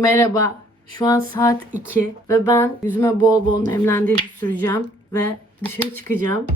Merhaba. Şu an saat 2 ve ben yüzüme bol bol nemlendirici süreceğim ve dışarı çıkacağım.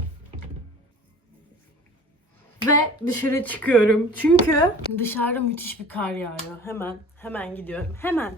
Ve dışarı çıkıyorum. Çünkü dışarıda müthiş bir kar yağıyor. Hemen, hemen gidiyorum. Hemen.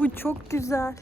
Bu çok güzel.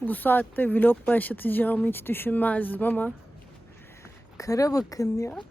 Bu saatte vlog başlatacağımı hiç düşünmezdim ama kara bakın ya.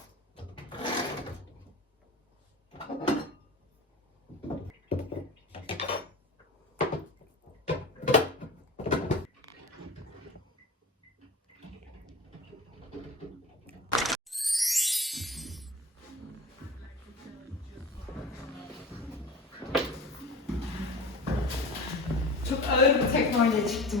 Teknolojiye çıktım.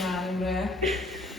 Yani buraya.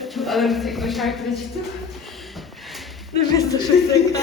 Çok ağır bir tekno şarkıyla çıktım. Nefes nefese kal.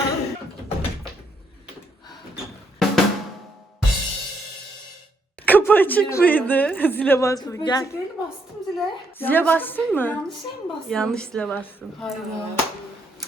Kapı açık mıydı? Zile basmadık. Gel. Çiçeklerini bastım zile. Zile bastın mı? Yanlış şey mi bastım? Yanlış zile bastın. Hayda.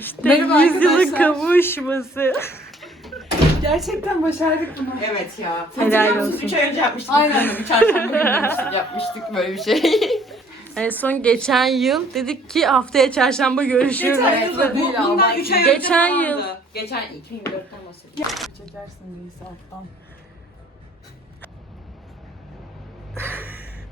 İşte Merhaba yüzyılın arkadaşlar. kavuşması. Gerçekten başardık bunu. Evet ya. Helal Hatırlıyor musunuz? olsun. 3 ay önce yapmıştık. Aynen. Bir çarşamba günü yapmıştık, yapmıştık böyle bir şey. En son geçen yıl dedik ki haftaya çarşamba görüşürüz. Evet, yıl da bu, değil ama. bundan 3 ay önce Geçen falandı. yıl. Geçen 2024'ten bahsediyorum. Çekersin değilse alttan.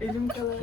Elim kadar.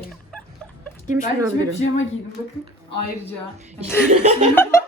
Giymiş Ben içime olabilirim? pijama giydim bakın. Ayrıca.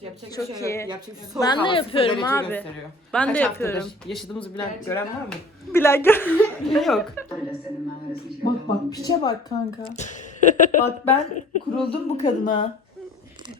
Yapacak Çok bir şey iyi. yok. Yapacak bir şey yok. Ben de yapıyorum abi. gösteriyor. Ben de yapıyorum. Yaşadığımızı bilen gören var mı? Bilen. Yok. Bak bak piçe bak kanka. bak ben kuruldum bu kadına.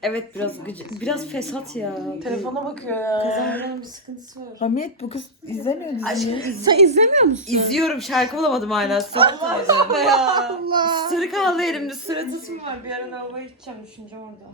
Evet biraz gıcı, biraz fesat ya. Telefona bakıyor ya. Kazanmanın bir sıkıntısı var. Hamiyet bu kız izlemiyor diziyi. Sen izlemiyor musun? İzliyorum şarkı bulamadım hala. Allah Allah ya. Allah. Sarı kaldı elimde. Sıratısım var. Bir ara lavaboya gideceğim. Düşüneceğim orada.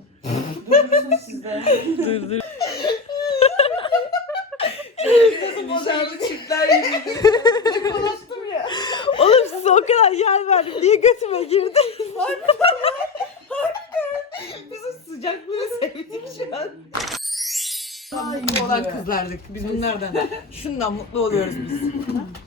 Durursunuz siz de. dur dur. Nişanlı çiftler gibi. Oğlum size o kadar yer verdim. Niye götüme girdi? Bizim sıcaklığı sevdik şu an. Mutlu olan kızlardık. Biz bunlardan. Şundan mutlu oluyoruz biz.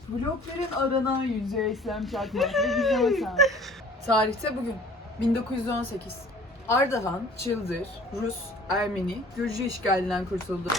Blokların aranan yüzü Eslem Çakmak ve Gizem Atan. Tarihte bugün 1918. Ardahan, Çıldır, Rus, Ermeni, Gürcü işgalinden kurtuldu.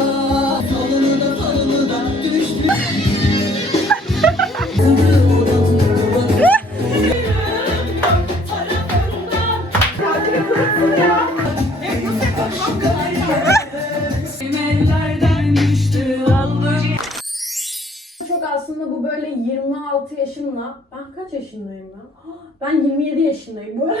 Yaşımla ben kaç yaşındayım ben? Ben 27 yaşındayım bu arada.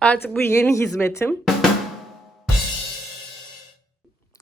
Artık bu yeni hizmetim.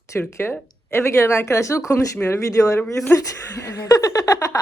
Türkü. Eve gelen arkadaşlarla konuşmuyorum. Videolarımı izletiyorum. Evet.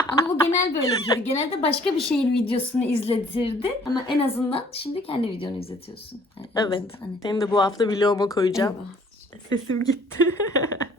Ama bu genel böyle bir şey. Genelde başka bir şeyin videosunu izletirdi. Ama en azından şimdi kendi videonu izletiyorsun. Yani Evet. azından Hani. Seni de bu hafta vloguma koyacağım. Eyvah. Sesim gitti.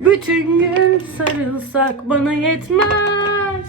Bütün gün sarılsak bana yetmez.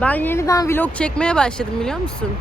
Ben yeniden vlog çekmeye başladım biliyor musun?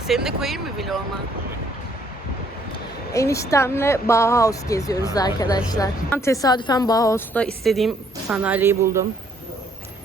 Seni de koyayım mı vloguma? Eniştemle Bauhaus geziyoruz arkadaşlar. Ben tesadüfen Bauhaus'ta istediğim sandalyeyi buldum.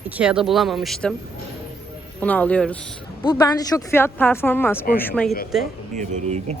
Ikea'da bulamamıştım. Bunu alıyoruz. Bu bence çok fiyat performans. Bu hoşuma gitti. Niye böyle uygun?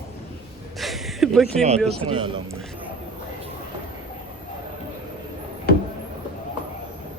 Bakayım bir oturayım.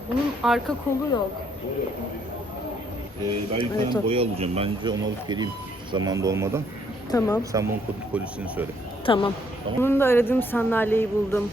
Bunun arka kolu yok. Ee, ben yukarıdan Evet, boya alacağım. Bence onu alıp geleyim zamanda olmadan. Tamam. Sen bunun kod- polisini söyle. Tamam. Tamam. Bunun da aradığım sandalyeyi buldum.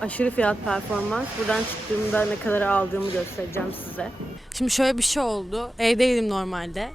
Aşırı fiyat performans. Buradan çıktığımda ne kadar aldığımı göstereceğim size. Şimdi şöyle bir şey oldu. Evdeydim normalde.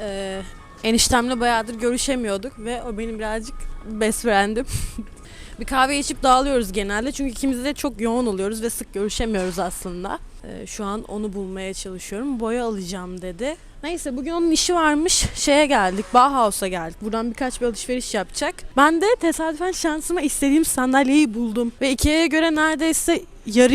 Ee, eniştemle bayağıdır görüşemiyorduk ve o benim birazcık best friend'im. bir kahve içip dağılıyoruz genelde çünkü ikimiz de çok yoğun oluyoruz ve sık görüşemiyoruz aslında. Ee, şu an onu bulmaya çalışıyorum. Boya alacağım dedi. Neyse bugün onun işi varmış. Şeye geldik. Bauhaus'a geldik. Buradan birkaç bir alışveriş yapacak. Ben de tesadüfen şansıma istediğim sandalyeyi buldum. Ve Ikea'ya göre neredeyse yarı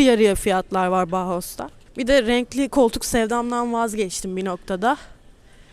yarıya fiyatlar var Bauhaus'ta. Bir de renkli koltuk sevdamdan vazgeçtim bir noktada.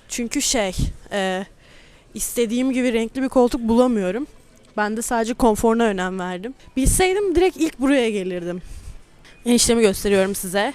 Çünkü şey, e, istediğim gibi renkli bir koltuk bulamıyorum. Ben de sadece konforuna önem verdim. Bilseydim direkt ilk buraya gelirdim. Eniştemi gösteriyorum size.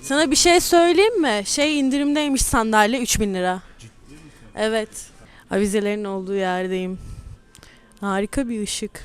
Sana bir şey söyleyeyim mi? Şey indirimdeymiş sandalye 3000 lira. Evet. Avizelerin olduğu yerdeyim. Harika bir ışık.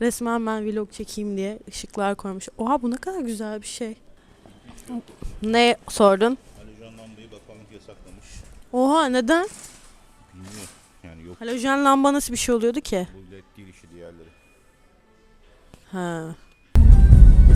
Resmen ben vlog çekeyim diye ışıklar koymuş. Oha bu ne kadar güzel bir şey. Ne sordun? Halojen lambayı bakanlık yasaklamış. Oha neden? Bilmiyorum. Yani yok Halojen lamba nasıl bir şey oluyordu ki? bu led değil. Ha.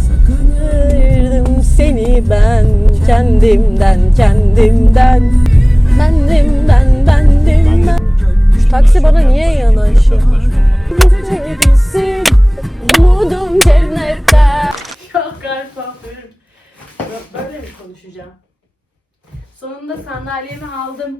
Sakınırdım seni ben kendimden kendimden bendimden bendimden Şu taksi bana niye yanaşıyor? Umudum cennette Yok galiba böyle mi konuşacağım? Sonunda sandalyemi aldım.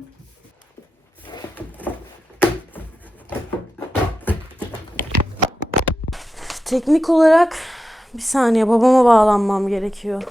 Teknik olarak bir saniye babama bağlanmam gerekiyor.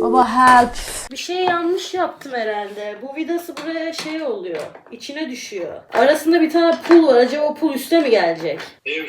Baba help. Bir şey yanlış yaptım herhalde. Bu vidası buraya şey oluyor. İçine düşüyor. Arasında bir tane pul var. Acaba o pul üste mi gelecek? E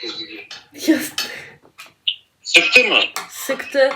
kız gibi. Ya, Sıktı mı? Sıktı.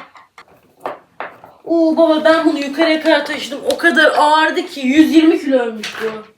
Oo baba ben bunu yukarıya kadar taşıdım. O kadar ağırdı ki 120 kiloymuş bu.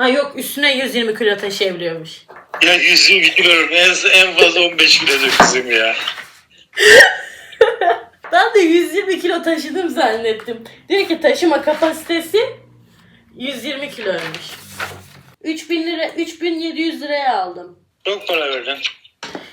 Ha yok üstüne 120 kilo taşıyabiliyormuş. Ya 120 kilo en, en fazla 15 kilodur kızım ya. Ben de 120 kilo taşıdım zannettim. Diyor ki taşıma kapasitesi 120 kiloymuş. 3000 lira 3700 liraya aldım. Çok para verdin.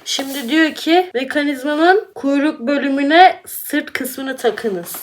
Şimdi diyor ki mekanizmanın kuyruk bölümüne sırt kısmını takınız.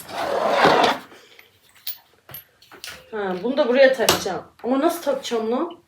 Ha, bunu da buraya takacağım. Ama nasıl takacağım lan?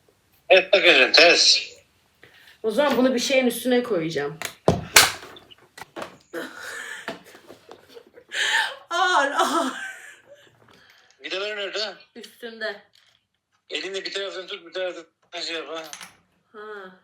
Et bakacaksın ters. O zaman bunu bir şeyin üstüne koyacağım. ağır ağır. Vidalar nerede? Üstünde. Elini bir taraftan tut bir taraftan şey yap ha. Ha.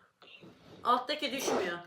Alttaki düşmüyor.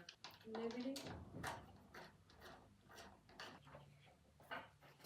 Ne bileyim.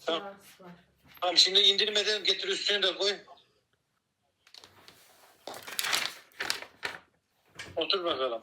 Tamam. Şans var. Tamam şimdi indirmeden getir üstüne de koy. Otur bakalım.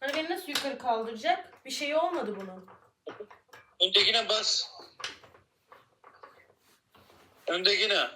Hani beni nasıl yukarı kaldıracak? Bir şey olmadı bunun. Öndekine bas. Öndekine.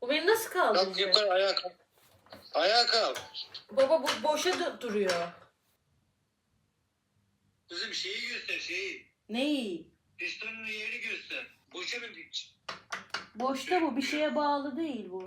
Bu beni nasıl Kalk kaldıracak? yukarı ayağa kalk. Ayağa kalk. Baba bu boşa du- duruyor. Kızım şeyi göster şeyi. Neyi? Pistonun yerini göster. Boşa mı dik? Boşta bu bir şeye bağlı değil bu.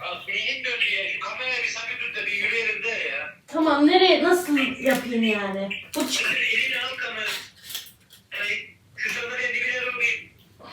Bak beynim dönüyor. Şu kamerayı bir sabit tut da bir yürüyelim de ya. Tamam nereye nasıl yapayım yani? Bu çık- Şöyle elini al kamerayı. Yani şu sandalyenin dibine doğru bir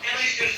yanaştır.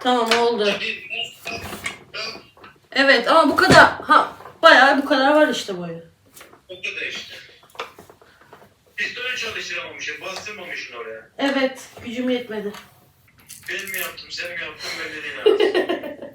Tamam oldu. Şimdi Evet ama bu kadar ha bayağı bu kadar var işte boyu. o kadar işte. Pistonu çalıştıramamışım. Bastırmamışsın oraya. Evet gücüm yetmedi. Ben mi yaptım, sen mi yaptın belli değil abi.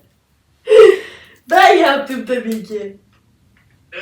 Ben yaptım tabii ki. Ee,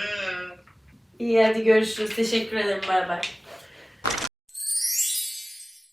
İyi hadi görüşürüz. Teşekkür ederim. Bay bay.